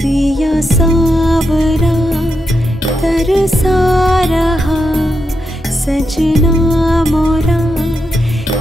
पिया सर्सार सजना मोरा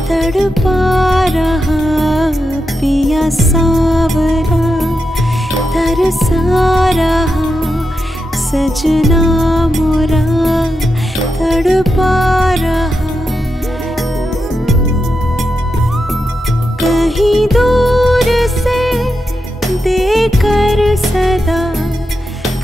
तर्पपार पिया सारा तरसार सजना मोरा तर्डु सदा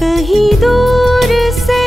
कहीं दूर से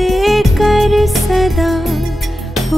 देकर सदा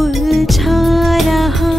उलझा रहा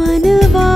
मनवा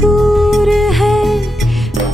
दूर है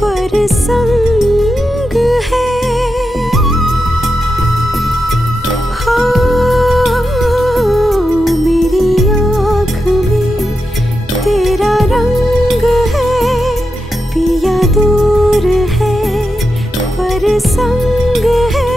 पर संग है। हाँ, मेरी आँख में तेरा रंग है पिया दूर है पर संग है।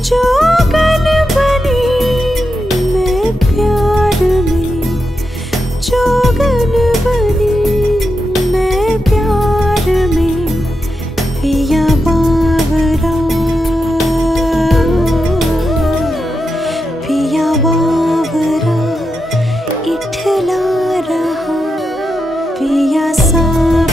जोगन बनी मैं प्यार में जोगन बनी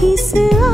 一丝。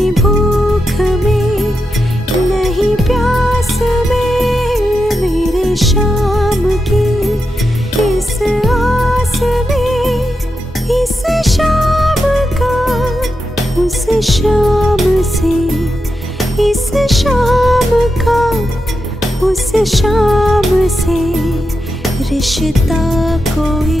रिश्ता कोई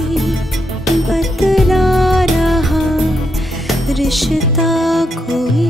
बतला रहा। रिश्ता कोई